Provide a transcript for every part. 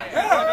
Now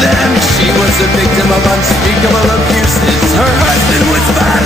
you've had your chance. I'm poisonous for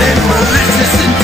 your baby. Pretend to your ride. You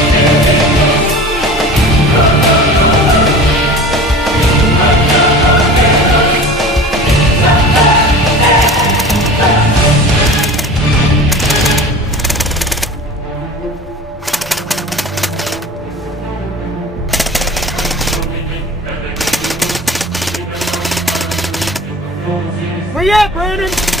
Where you at, Brandon?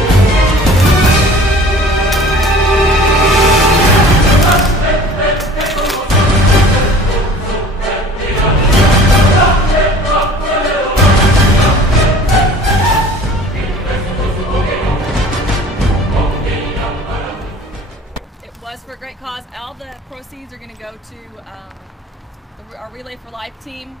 Our Relay for Life team.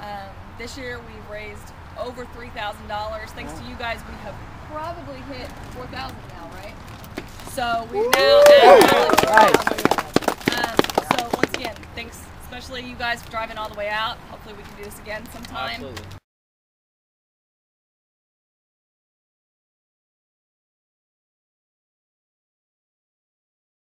Um, this year we've raised over $3,000. Thanks to you guys, we have probably hit 4,000 now, right? So we've now added um, So once again, thanks especially you guys for driving all the way out. Hopefully we can do this again sometime. Absolutely.